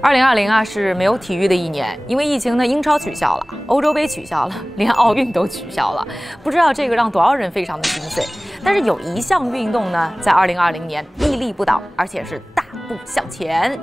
二零二零啊是没有体育的一年，因为疫情呢，英超取消了，欧洲杯取消了，连奥运都取消了，不知道这个让多少人非常的心碎。但是有一项运动呢，在二零二零年屹立不倒，而且是大步向前。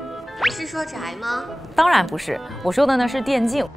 你是说宅吗？当然不是，我说的呢是电竞。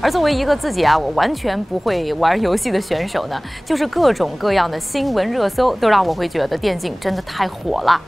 而作为一个自己啊，我完全不会玩游戏的选手呢，就是各种各样的新闻热搜都让我会觉得电竞真的太火了。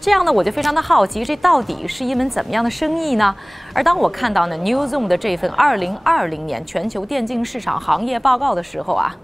这样呢，我就非常的好奇，这到底是一门怎么样的生意呢？而当我看到呢 Newzone 的这份二零二零年全球电竞市场行业报告的时候啊，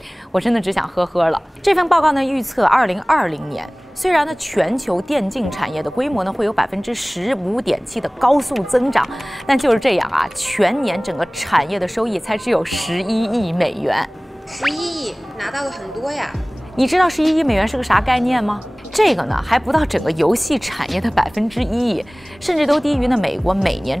我真的只想呵呵了。这份报告呢，预测二零二零年。虽然呢，全球电竞产业的规模呢会有百分之十五点七的高速增长，但就是这样啊，全年整个产业的收益才只有十一亿美元。十一亿拿到了很多呀！你知道十一亿美元是个啥概念吗？这个呢还不到整个游戏产业的百分之一，甚至都低于呢美国每年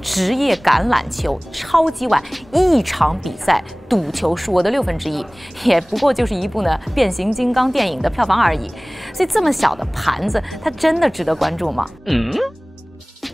职业橄榄球超级碗一场比赛赌球数额的六分之一，也不过就是一部呢变形金刚电影的票房而已。所以这么小的盘子，它真的值得关注吗？嗯。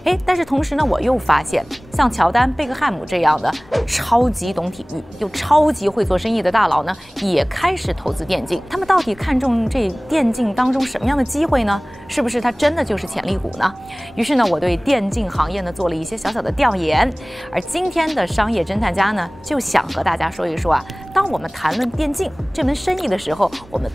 哎，但是同时呢，我又发现，像乔丹、贝克汉姆这样的超级懂体育又超级会做生意的大佬呢，也开始投资电竞。他们到底看中这电竞当中什么样的机会呢？是不是它真的就是潜力股呢？于是呢，我对电竞行业呢做了一些小小的调研。而今天的商业侦探家呢，就想和大家说一说啊，当我们谈论电竞这门生意的时候，我们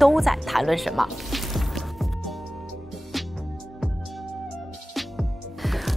都在谈论什么？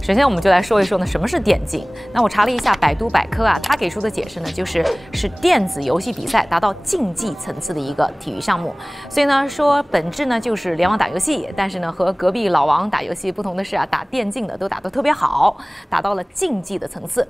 首先，我们就来说一说呢，什么是电竞？那我查了一下百度百科啊，它给出的解释呢，就是是电子游戏比赛达到竞技层次的一个体育项目。所以呢，说本质呢就是联网打游戏，但是呢和隔壁老王打游戏不同的是啊，打电竞的都打得特别好，达到了竞技的层次。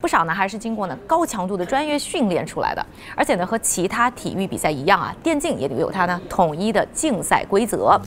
不少呢还是经过呢高强度的专业训练出来的，而且呢和其他体育比赛一样啊，电竞也得有它呢统一的竞赛规则。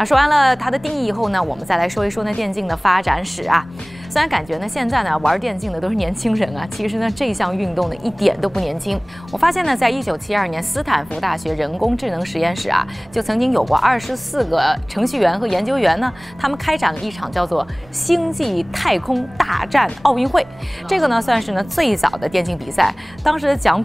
那说完了它的定义以后呢，我们再来说一说呢电竞的发展史啊。虽然感觉呢现在呢玩电竞的都是年轻人啊，其实呢这项运动呢一点都不年轻。我发现呢，在一九七二年斯坦福大学人工智能实验室啊，就曾经有过二十四个程序员和研究员呢，他们开展了一场叫做“星际太空大战奥运会”。这个呢算是呢最早的电竞比赛，当时的奖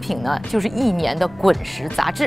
品呢就是一年的滚石杂志。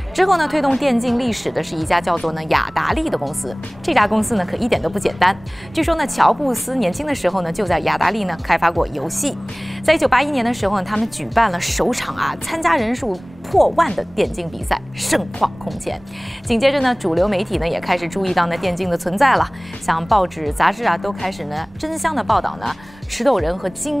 之后呢，推动电竞历史的是一家叫做呢雅达利的公司。这家公司呢可一点都不简单。据说呢，乔布斯年轻的时候呢就在雅达利呢开发过游戏。在一九八一年的时候呢，他们举办了首场啊参加人数破万的电竞比赛，盛况空前。紧接着呢，主流媒体呢也开始注意到呢电竞的存在了，像报纸、杂志啊都开始呢争相的报道呢。石头人和金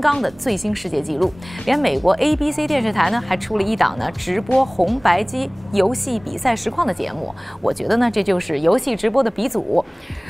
刚的最新世界纪录，连美国 ABC 电视台呢还出了一档呢直播红白机游戏比赛实况的节目。我觉得呢这就是游戏直播的鼻祖。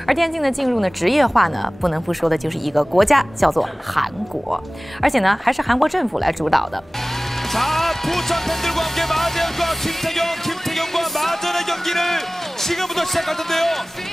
而电竞的进入呢职业化呢，不能不说的就是一个国家叫做韩国，而且呢还是韩国政府来主导的。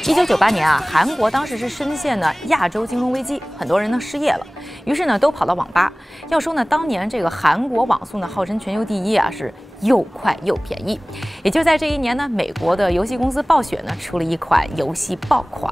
一九九八年啊，韩国当时是深陷呢亚洲金融危机，很多人呢失业了，于是呢都跑到网吧。要说呢，当年这个韩国网速呢号称全球第一啊，是又快又便宜。也就在这一年呢，美国的游戏公司暴雪呢出了一款游戏爆款，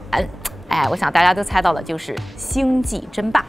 哎，我想大家都猜到了，就是《星际争霸》。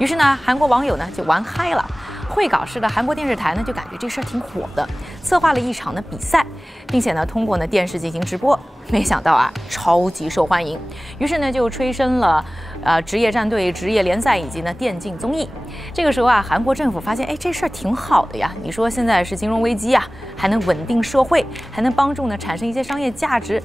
于是呢，韩国网友呢就玩嗨了。会搞事的韩国电视台呢，就感觉这事儿挺火的，策划了一场呢比赛，并且呢，通过呢电视进行直播。没想到啊，超级受欢迎，于是呢，就催生了呃职业战队、职业联赛以及呢电竞综艺。这个时候啊，韩国政府发现，哎，这事儿挺好的呀。你说现在是金融危机啊，还能稳定社会，还能帮助呢产生一些商业价值，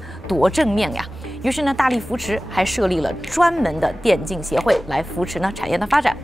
多正面呀！于是呢，大力扶持，还设立了专门的电竞协会来扶持呢产业的发展。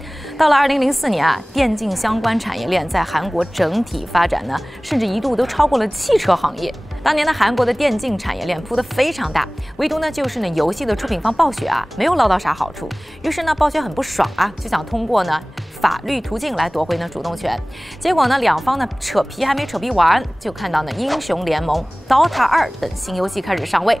到了二零零四年啊，电竞相关产业链在韩国整体发展呢，甚至一度都超过了汽车行业。当年的韩国的电竞产业链铺得非常大，唯独呢就是呢游戏的出品方暴雪啊没有捞到啥好处。于是呢暴雪很不爽啊，就想通过呢法律途径来夺回呢主动权。结果呢，两方呢扯皮还没扯皮完，就看到呢英雄联盟、Dota 二等新游戏开始上位，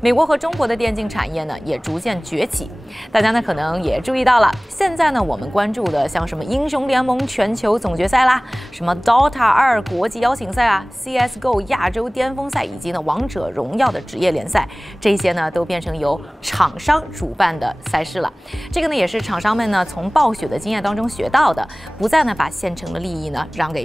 美国和中国的电竞产业呢也逐渐崛起。大家呢可能也注意到了，现在呢我们关注的像什么英雄联盟全球总决赛啦，什么 Dota 二国际邀请赛啊，CS:GO 亚洲巅峰赛，以及呢王者荣耀的职业联赛，这些呢都变成由厂商主办的赛事了。这个呢也是厂商们呢从暴雪的经验当中学到的，不再呢把现成的利益呢让给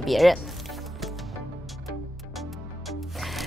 别人。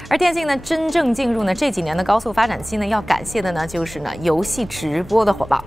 而电竞呢，真正进入呢这几年的高速发展期呢，要感谢的呢就是呢游戏直播的火爆。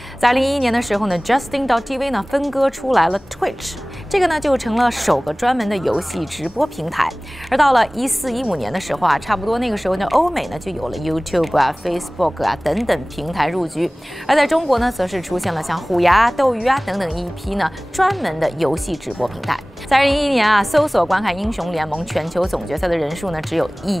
在二零一一年的时候呢，Justin.tv 呢分割出来了 Twitch，这个呢就成了首个专门的游戏直播平台。而到了一四一五年的时候啊，差不多那个时候呢，欧美呢就有了 YouTube 啊、Facebook 啊等等平台入局。而在中国呢，则是出现了像虎牙、斗鱼啊等等一批呢专门的游戏直播平台。在二零一一年啊，搜索观看英雄联盟全球总决赛的人数呢只有一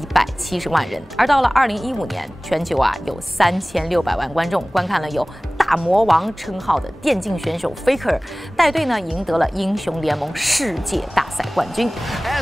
百七十万人，而到了二零一五年，全球啊有三千六百万观众观看了有。大魔王称号的电竞选手 Faker 带队呢，赢得了英雄联盟世界大赛冠军。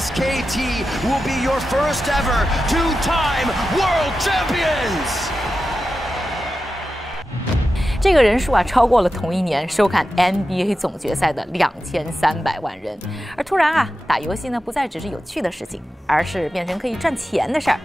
SKT will be your first ever two-time world champions. 这个人数啊，超过了同一年收看 NBA 总决赛的两千三百万人。而突然啊，打游戏呢不再只是有趣的事情，而是变成可以赚钱的事儿。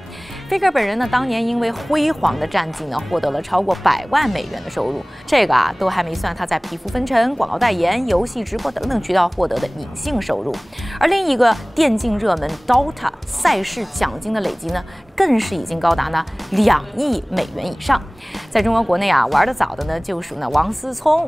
Faker 本人呢，当年因为辉煌的战绩呢，获得了超过百万美元的收入。这个啊，都还没算他在皮肤分成、广告代言、游戏直播等等渠道获得的隐性收入。而另一个电竞热门 Dota 赛事奖金的累积呢，更是已经高达呢两亿美元以上。在中国国内啊，玩的早的呢。就属呢王思聪，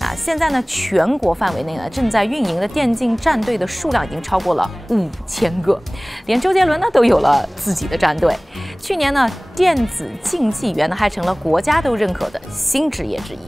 啊，现在呢全国范围内呢正在运营的电竞战队的数量已经超过了五千个，连周杰伦呢都有了自己的战队。去年呢电子竞技员呢还成了国家都认可的新职业之一。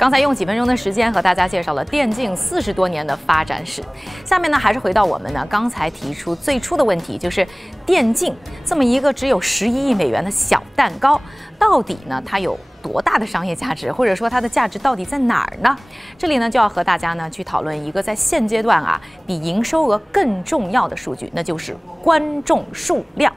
刚才用几分钟的时间和大家介绍了电竞四十多年的发展史，下面呢还是回到我们呢刚才提出最初的问题，就是电竞这么一个只有十一亿美元的小蛋糕，到底呢它有多大的商业价值，或者说它的价值到底在哪儿呢？这里呢就要和大家呢去讨论一个在现阶段啊比营收额更重要的数据，那就是观众数量。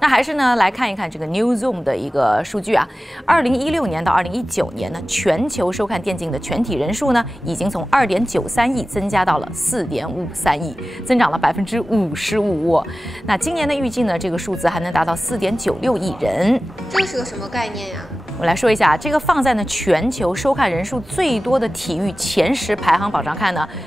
那还是呢，来看一看这个 New Zoom 的一个数据啊。二零一六年到二零一九年呢，全球收看电竞的全体人数呢，已经从二点九三亿增加到了四点五三亿，增长了百分之五十五。那今年的预计呢，这个数字还能达到四点九六亿人。这是个什么概念呀？我来说一下，这个放在呢全球收看人数最多的体育前十排行榜上看呢，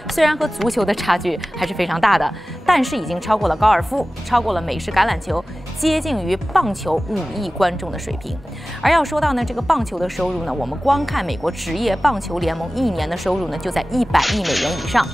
虽然和足球的差距还是非常大的，但是已经超过了高尔夫，超过了美式橄榄球。接近于棒球五亿观众的水平，而要说到呢，这个棒球的收入呢，我们光看美国职业棒球联盟一年的收入呢，就在一百亿美元以上。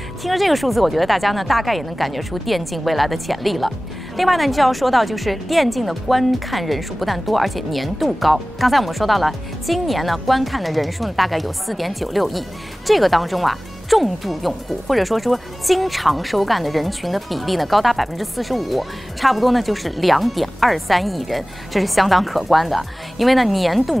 听了这个数字，我觉得大家呢，大概也能感觉出电竞未来的潜力了。另外呢，就要说到就是电竞的观看人数不但多，而且年度高。刚才我们说到了，今年呢，观看的人数呢，大概有四点九六亿，这个当中啊。重度用户或者说说经常收看的人群的比例呢，高达百分之四十五，差不多呢就是两点二三亿人，这是相当可观的。因为呢年度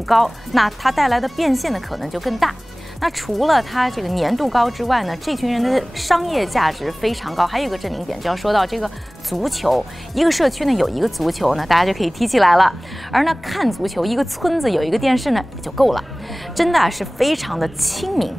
高，那它带来的变现的可能就更大。那除了它这个年度高之外呢，这群人的商业价值非常高。还有一个证明点，就要说到这个足球，一个社区呢有一个足球呢，大家就可以踢起来了。而呢看足球，一个村子有一个电视呢也就够了，真的是非常的亲民。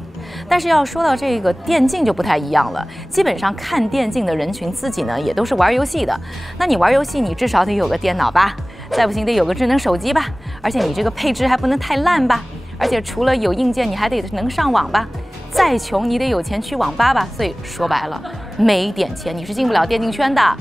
但是要说到这个电竞就不太一样了，基本上看电竞的人群自己呢也都是玩游戏的。那你玩游戏，你至少得有个电脑吧，再不行得有个智能手机吧，而且你这个配置还不能太烂吧，而且除了有硬件，你还得能上网吧。再穷你得有钱去网吧吧。所以说白了，没点钱你是进不了电竞圈的。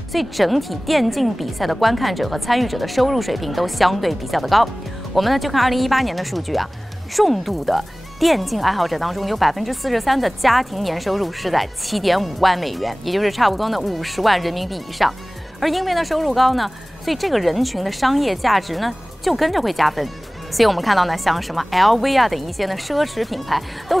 所以整体电竞比赛的观看者和参与者的收入水平都相对比较的高。我们呢就看二零一八年的数据啊，重度的。电竞爱好者当中，有百分之四十三的家庭年收入是在七点五万美元，也就是差不多呢五十万人民币以上。而因为呢收入高呢，所以这个人群的商业价值呢就跟着会加分。所以我们看到呢，像什么 LV 啊等一些呢奢侈品牌都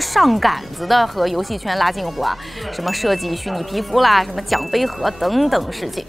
上杆子的和游戏圈拉近乎啊，什么设计虚拟皮肤啦，什么奖杯盒等等事情。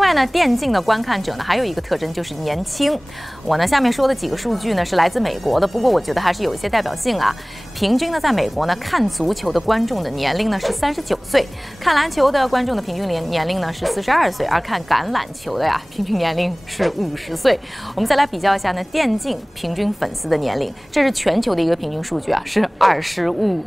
另外外呢，电竞的观看者呢还有一个特征就是年轻。我呢下面说的几个数据呢是来自美国的，不过我觉得还是有一些代表性啊。平均呢，在美国呢看足球的观众的年龄呢是三十九岁，看篮球的观众的平均年年龄呢是四十二岁，而看橄榄球的呀平均年龄是五十岁。我们再来比较一下呢，电竞平均粉丝的年龄，这是全球的一个平均数据啊，是二十五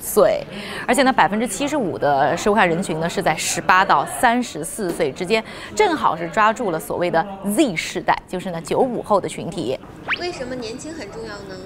岁，而且呢 百分之七十五的收看人群呢是在十八到三十四岁之间，正好是抓住了所谓的 Z 世代，就是呢九五后的群体。为什么年轻很重要呢？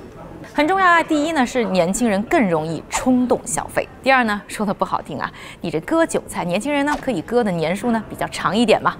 很重要啊！第一呢是年轻人更容易冲动消费，第二呢说的不好听啊，你这割韭菜，年轻人呢可以割的年数呢比较长一点嘛。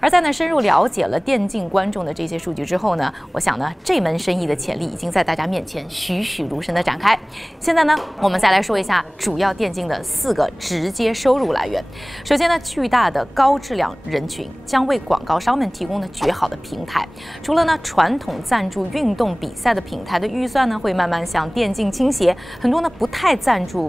而在呢深入了解了电竞观众的这些数据之后呢，我想呢这门生意的潜力已经在大家面前栩栩如生的展开。现在呢，我们再来说一下主要电竞的四个直接收入来源。首先呢，巨大的高质量人群将为广告商们提供的绝好的平台。除了呢传统赞助运动比赛的品牌的预算呢会慢慢向电竞倾斜，很多呢不太赞助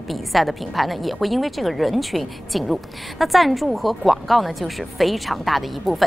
比赛的品牌呢也会因为这个人群进入。那赞助和广告呢就是非常大的一部分。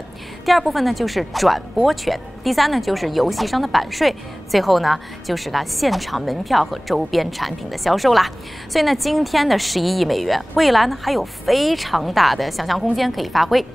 第二部分呢就是转播权，第三呢就是游戏商的版税，最后呢就是呢现场门票和周边产品的销售啦。所以呢，今天的十一亿美元，未来呢还有非常大的想象空间可以发挥。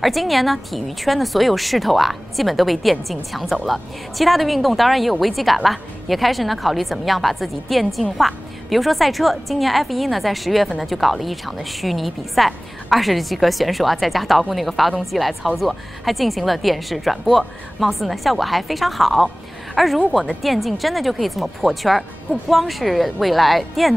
而今年呢，体育圈的所有势头啊，基本都被电竞抢走了。其他的运动当然也有危机感了，也开始呢考虑怎么样把自己电竞化。比如说赛车，今年 F1 呢在十月份呢就搞了一场的虚拟比赛，二十几个选手啊在家捣鼓那个发动机来操作，还进行了电视转播，貌似呢效果还非常好。而如果呢电竞真的就可以这么破圈儿，不光是未来电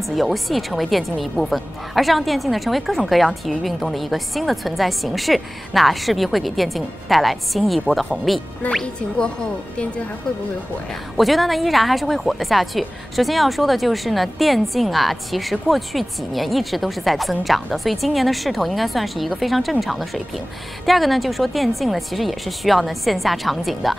子游戏成为电竞的一部分，而是让电竞呢成为各种各样体育运动的一个新的存在形式，那势必会给电竞带来新一波的红利。那疫情过后，电竞还会不会火呀？我觉得呢，依然还是会火得下去。首先要说的就是呢，电竞啊，其实过去几年一直都是在增长的，所以今年的势头应该算是一个非常正常的水平。第二个呢，就说电竞呢，其实也是需要呢线下场景的。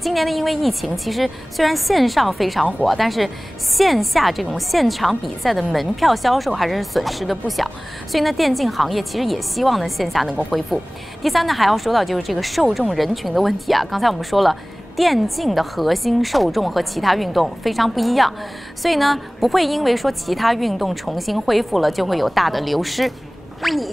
今年呢，因为疫情，其实虽然线上非常火，但是线下这种现场比赛的门票销售还是损失的不小。所以呢，电竞行业其实也希望呢线下能够恢复。第三呢，还要说到就是这个受众人群的问题啊。刚才我们说了。电竞的核心受众和其他运动非常不一样，所以呢，不会因为说其他运动重新恢复了就会有大的流失。那你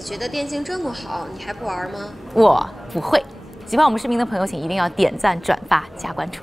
觉得电竞这么好，你还不玩吗？我不会。喜欢我们视频的朋友，请一定要点赞、转发、加关注。